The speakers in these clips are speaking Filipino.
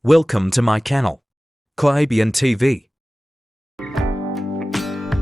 Welcome to my channel. Quabian TV.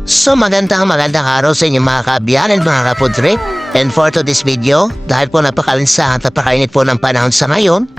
So magandang magandang araw sa inyong mga kabiyan at mga kapudrip. And for today's video, dahil po napakalinsahan at napakainit po ng panahon sa ngayon,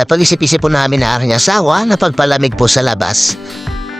napag-isip-isip po namin na aking asawa na pagpalamig po sa labas.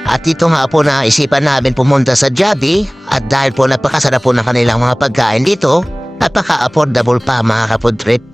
At dito nga po na isipan namin pumunta sa Jollibee at dahil po napakasarap po ng kanilang mga pagkain dito, napaka-affordable pa mga kapudrip.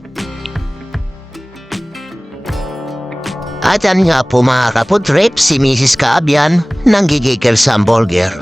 At yan nga po mga kapudrip, si Mrs. Kaabyan ng Gigigil sa hamburger.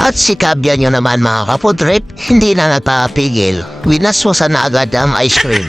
At si Kabya nyo naman mga kapudrip, hindi na nagpapigil. Winaswasan na agad ang ice cream.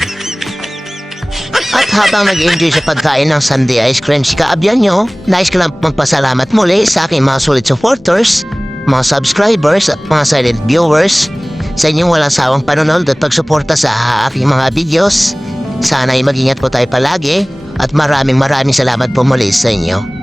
At habang nag-enjoy sa pagkain ng Sunday ice cream si Kaabya nyo, nais ko lang magpasalamat muli sa aking mga solid supporters, mga subscribers at mga silent viewers sa inyong walang sawang panonood at pagsuporta sa aking mga videos. Sana ay mag-ingat po tayo palagi at maraming maraming salamat po muli sa inyo.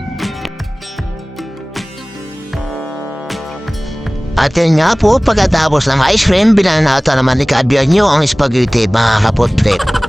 At yun nga po, pagkatapos ng ice cream, binanata naman ni Kaadbian nyo ang spaghetti, mga kapotret.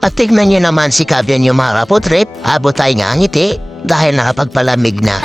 At tignan nyo naman si Kabian yung mga kapotrip, abot tayo nga ngiti dahil nakapagpalamig na.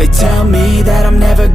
They tell me that I'm never